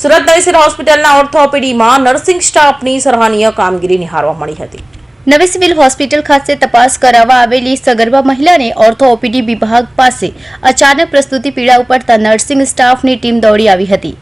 સુરત નવીસર હોસ્પિટલના ઓર્થોપેડીમાં નર્સિંગ સ્ટાફની સરાહનીય કામગીરી નિહાળવા મળી હતી. નવી સિવિલ હોસ્પિટલ ખાતે તપાસ કરાવવા આવેલી સગર્ભા મહિલાને ઓર્થો ઓપીડી વિભાગ પાસે અચાનક પ્રસ્તુતિ પીડા ઉપડતા નર્સિંગ સ્ટાફની ટીમ દોડી આવી હતી.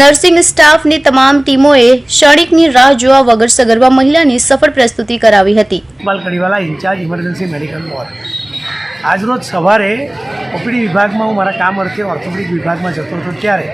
નર્સિંગ સ્ટાફની તમામ ટીમોએ ક્ષણિકની રાહ જોવા વગર સગર્ભા મહિલાની સફળ પ્રસ્તુતિ કરાવી હતી. Kadiwala incharge emergency medical ward. આજરોજ સવારે ઓપીડી વિભાગમાં હું મારા કામ અર્થે ઓર્થોપેડિક વિભાગમાં જતો હતો ત્યારે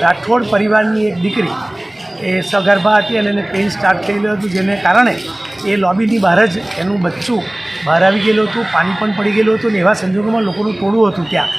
રાઠોડ પરિવારની એક દીકરી એ સગર્ભા હતી અને એને પેઇન સ્ટાર્ટ થયેલું હતું, જેને કારણે એ લોબીની બહાર જ એનું બચ્ચું બહાર આવી ગયેલું હતું, પાણી પણ પડી ગયેલું હતું ને એવા સંજોગોમાં લોકોનું ટોળું હતું ત્યાં.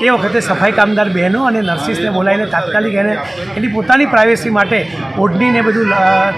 તે વખતે સફાઈ કામદાર બહેનો અને નર્સિસને બોલાવીને તાત્કાલિક એને એની પોતાની પ્રાઇવેસી માટે ઓઢણીને બધું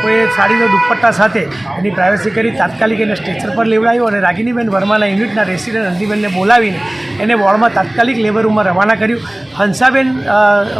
કોઈ સાડીનો દુપટ્ટા સાથે એની પ્રાઇવેસી કરી તાત્કાલિક એને સ્ટ્રેચર પર લેવડાવ્યો અને રાગીનીબેન વર્માના યુનિટના રેસિડેન્ટ અંતિબેનને બોલાવીને એને વોર્ડમાં તાત્કાલિક લેબર રૂમમાં રવાના કર્યું. હંસાબેન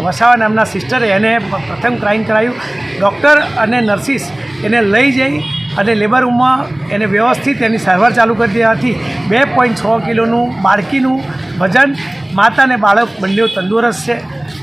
વસાવા નામના સિસ્ટરે એને પ્રથમ ક્રાઇમ કરાયું. ડૉક્ટર અને નર્સિસ એને લઈ જઈ અને લેબર રૂમમાં એને વ્યવસ્થિત એની સારવાર ચાલુ કરી દેવાથી બે પોઈન્ટ છ કિલોનું બાળકીનું વજન માતા અને બાળક બંને તંદુરસ્ત છે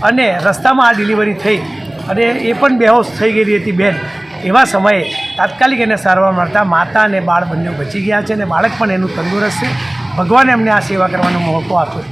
અને રસ્તામાં આ ડિલિવરી થઈ. અને એ પણ બેહોશ થઈ ગયેલી હતી બેન. એવા સમયે તાત્કાલિક એને સારવાર મળતા માતા અને બાળ બંને બચી ગયા છે અને બાળક પણ એનું તંદુરસ્ત છે. ભગવાને એમને આ સેવા કરવાનો મોકો આપ્યો